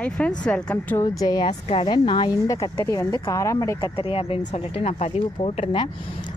Hi friends welcome to Jaya's garden நான் இந்த கத்தரி வந்து காராமடை கத்தரி அப்படின்னு சொல்லிட்டு நான் பதிவு போட்டிருந்தேன்.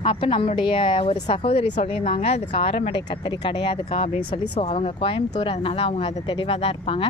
அப்போ நம்மளுடைய ஒரு சகோதரி சொல்லியிருந்தாங்க அது காரமடை கத்தரி கிடையாதுக்கா அப்படின்னு சொல்லி. ஸோ அவங்க கோயம்புத்தூர் அதனால் அவங்க அதை தெளிவாக தான் இருப்பாங்க.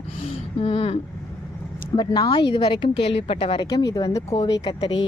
பட் நான் இது வரைக்கும் கேள்விப்பட்ட வரைக்கும் இது வந்து கோவை கத்தரி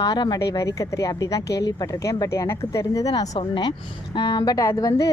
காரமடை வரி கத்தரி அப்படி தான் கேள்விப்பட்டிருக்கேன். பட் எனக்கு தெரிஞ்சதை நான் சொன்னேன். பட் அது வந்து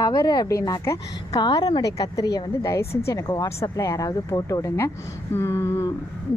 தவறு அப்படின்னாக்க காரமடை கத்திரியை வந்து தயவு செஞ்சு எனக்கு வாட்ஸ்அப்பில் யாராவது போட்டு விடுங்க.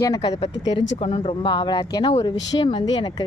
எனக்கு அதை பற்றி தெரிஞ்சுக்கணும்னு ரொம்ப ஆவலாக இருக்குது ஏன்னா ஒரு விஷயம் வந்து எனக்கு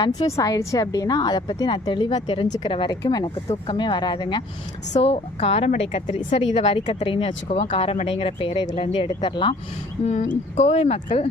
கன்ஃபியூஸ் ஆயிடுச்சு அப்படின்னா அதை பற்றி நான் தெளிவாக தெரிஞ்சுக்கிற வரைக்கும் எனக்கு தூக்கமே வராதுங்க. ஸோ காரமடை கத்திரி சரி இதை வரி கத்திரின்னு வச்சுக்குவோம். காரமடைங்கிற பேரை இதுலேருந்து எடுத்துடலாம். கோவை மக்கள்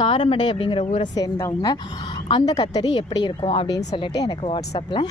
காரமடை அப்படிங்கிற ஊரை சேர்ந்தவங்க அந்த கத்தரி எப்படி இருக்கும் அப்படின்னு சொல்லிட்டு எனக்கு வாட்ஸ்அப்பில்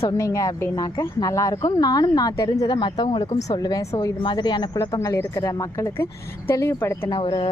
சொன்னீங்க அப்படின்னாக்க நல்லாயிருக்கும் நானும் நான் தெரிஞ்சதை மற்றவங்களுக்கும் சொல்லுவேன். ஸோ இது மாதிரியான குழப்பங்கள் இருக்கிற மக்களுக்கு தெளிவுபடுத்தின ஒரு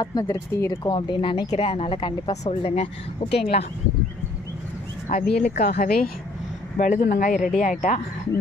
ஆத்ம திருப்தி இருக்கும் அப்படின்னு நினைக்கிறேன். அதனால் கண்டிப்பாக சொல்லுங்கள் ஓகேங்களா அவியலுக்காகவே வழுதுணங்காய் ரெடி ஆகிட்டா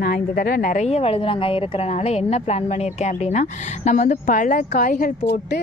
நான் இந்த தடவை நிறைய வழுதுணங்காய் இருக்கிறனால என்ன பிளான் பண்ணியிருக்கேன் அப்படின்னா நம்ம வந்து பல காய்கள் போட்டு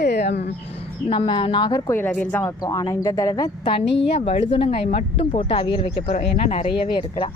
நம்ம நாகர்கோயில் அவியல் தான் வைப்போம். ஆனால் இந்த தடவை தனியாக வழுதுணங்காய் மட்டும் போட்டு அவியல் வைக்க போகிறோம் ஏன்னா நிறையவே இருக்குடா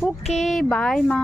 ஓகே பாய்மா